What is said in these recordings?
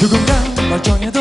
누군가 멀쩡해도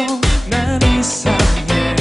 난 이상해.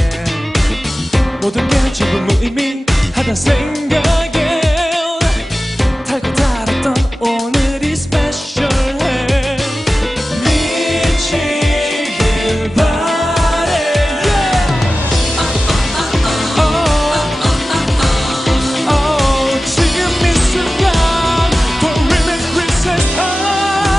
모든 게 전부 무의미하다 생각해.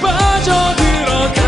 빠져들어가.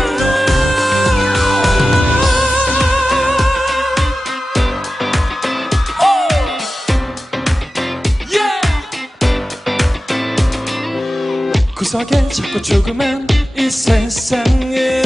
구석에 자꾸 조그만 이 세상은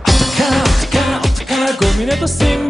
어떡하 어떡하 어떡하 고민해도 심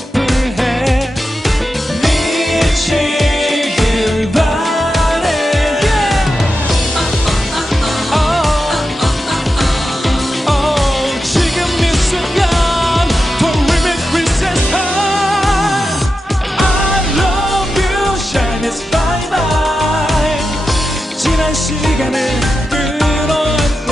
시간을 끌어안고.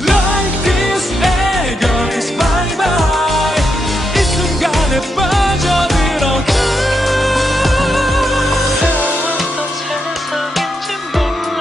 Like this agon is bye bye. 이 순간에 빠져들어가 어떤 세상인지 몰라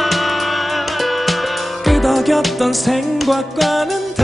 끄덕였던 생각과는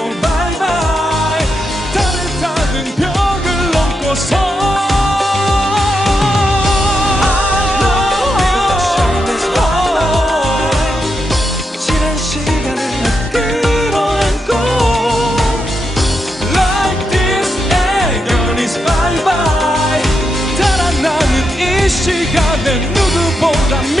hold me.